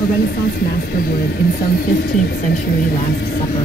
A Renaissance master would in some 15th century Last Supper.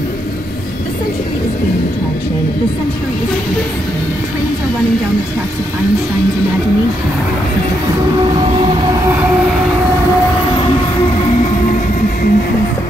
The century is gaining traction. The century is fixed. Trains are running down the tracks of Einstein's imagination.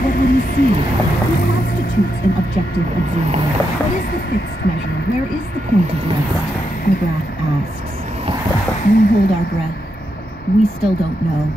What will you see? Who constitutes an objective observer? What is the fixed measure? Where is the point of rest? McGrath asks. We hold our breath. We still don't know.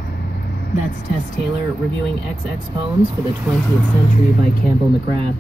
That's Tess Taylor reviewing XX poems for the 20th century by Campbell McGrath.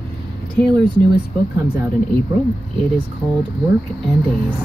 Taylor's newest book comes out in April. It is called Work and Days.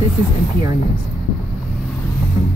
This is NPR News.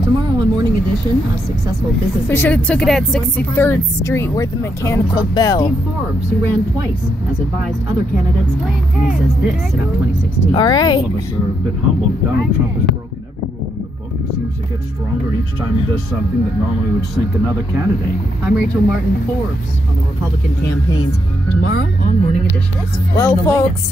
Tomorrow on Morning Edition, a successful business. We should have took it at 63rd Street where the mechanical bell. Steve Forbes, who ran twice, has advised other candidates. And He says this about 2016. All right. All of us are a bit humbled. Donald Trump has broken every rule in the book and seems to get stronger each time he does something that normally would sink another candidate. I'm Rachel Martin Forbes on the Republican campaigns. Tomorrow on Morning Edition. Well, folks,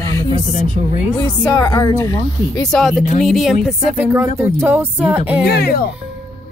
on the presidential race. we saw our- Milwaukee, we saw the Canadian Pacific run through W, Tulsa and- UWM.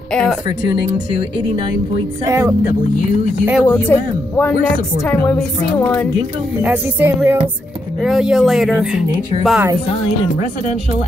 Uh, Thanks for tuning to 89.7 and- WUUWM. and we'll take one next time when we see from one. Leaf As we say in Seed. reels, reel you later. Enhancing nature through Bye. Design and residential